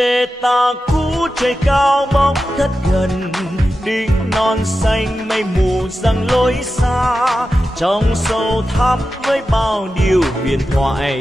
Về ta cũ trời cao bóng thất gần đỉnh non xanh mây mù răng lối xa. Trong sâu thẳm với bao điều huyền thoại,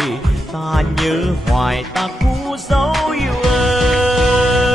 ta nhớ hoài ta cũ dấu yêu ơi.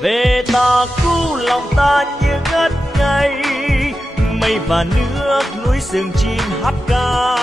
Về ta cũ lòng ta như ngất ngây. Mây và nước núi rừng chim hát ca.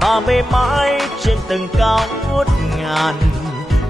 Ta mê mãi trên tầng cao ngút ngàn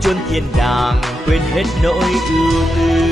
chốn thiên đàng quên hết nỗi ưu tư.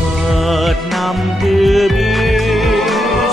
Phật năm từ bi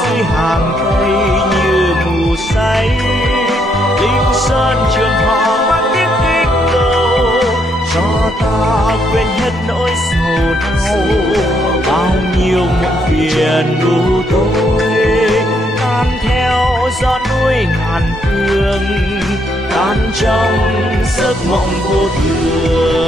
dưới hàng cây như mù say, linh sơn trường họ mang tiếng kinh cầu cho ta quên hết nỗi sầu đau. Bao nhiêu muộn phiền đủ tôi, tan theo gió núi ngàn phương, tan trong giấc mộng vô thường.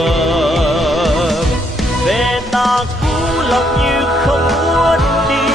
Về ta cũ lòng như không muốn đi.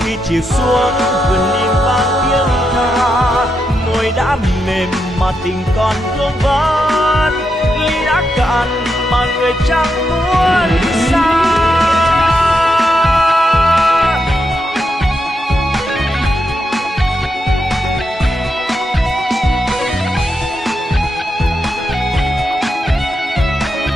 Khi chiều xuống, vườn im vang tiếng tha. Môi đã mềm mà tình còn vương vấn ly đã cạn mà người chẳng muốn.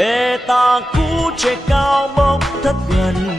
Về ta cũ trời cao bóng thấp gần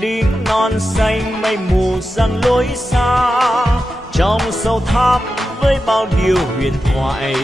đỉnh non xanh mây mù rằng lối xa. Trong sâu thẳm với bao điều huyền thoại,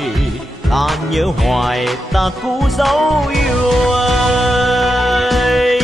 ta nhớ hoài ta cũ dấu yêu ơi.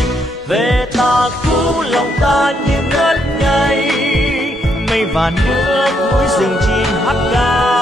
Về ta cũ lòng ta như ngất ngây, mây và nước núi rừng chim hát ca.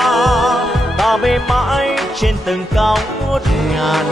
Ta về mãi trên tầng cao ngút ngàn.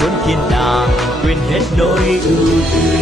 Chốn thiên đàng quên hết nỗi ưu tư.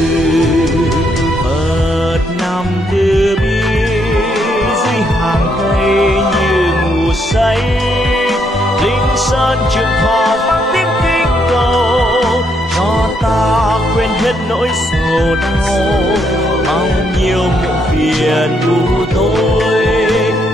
Phật nằm từ bi dưới hàng cây như ngủ say. Linh sơn trường thọ mang tiếng kinh cầu, cho ta quên hết nỗi sầu đau. Bao nhiêu muộn phiền đủ tôi,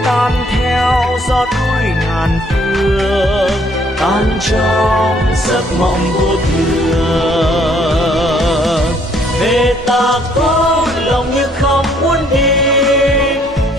tan theo gió núi ngàn phương trong giấc mộng vô thường. Về ta có lòng như không muốn đi.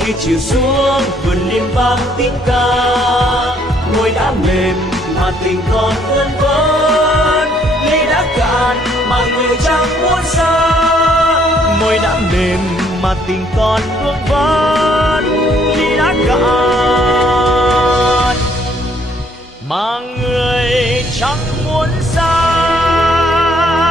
Khi chiều xuống, vườn liên vang tiếng ca. Môi đã mềm, mà tình còn vương vấn ly đã cạn, mà người chẳng muốn xa. Môi đã mềm, mà tình còn vương vấn